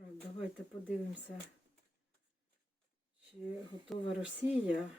Давайте подивимося, чи готова Росія.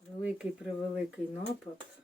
Великий превеликий напад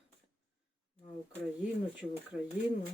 на Україну чи в Україну,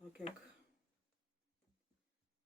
так як,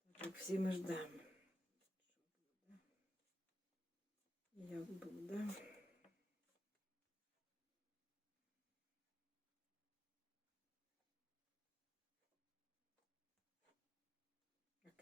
так як всі ми ждемо. Як буде?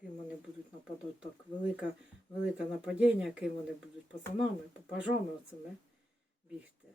Яким вони будуть нападати? Так, велика, велике нападіння, яким вони будуть пацанами, попажами оцими бігти.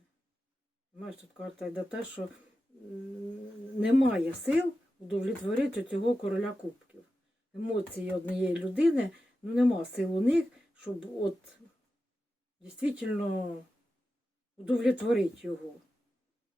Знаєш, тут карта йде те, що немає сил удовлетворити цього короля кубків. Емоції однієї людини, ну нема сил у них, щоб от дійсно удовлетворити його.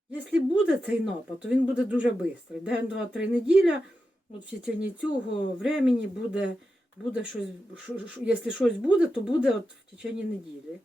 Якщо буде цей напад, то він буде дуже швидкий. День, два, три неділя, от в течение цього времени буде, буде щось, що- що- якщо щось буде, то буде от в течение неділі.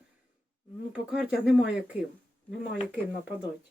Ну, по карті немає ким. Немає ким нападати.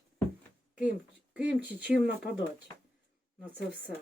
Ким, ким чи чим нападати на це все.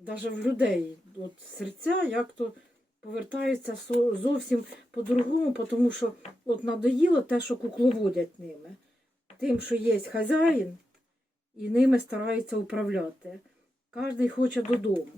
Навіть в людей от серця як то повертаються зовсім по-другому, тому що от надоїло те, що кукловодять ними. Тим, що є хазяїн, і ними стараються управляти. Кожен хоче додому.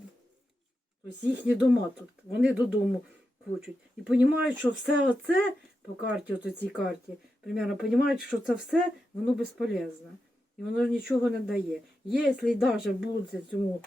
Тобто їхні дома тут, вони додому хочуть. І розуміють, що все оце по карті, от цій карті, примерно розуміють, що це все воно безполезне. І воно нічого не дає. Якщо навіть буде цьому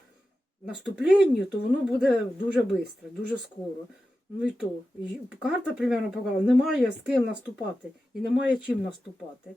наступленню, то воно буде дуже швидко, дуже скоро. Ну і то. І карта, примерно, показала, немає з ким наступати і немає чим наступати.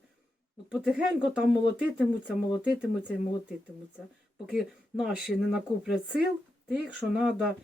От потихеньку там молотитимуться, молотитимуться і молотитимуться, поки наші не накуплять сил тих, що треба,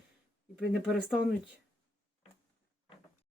і не перестануть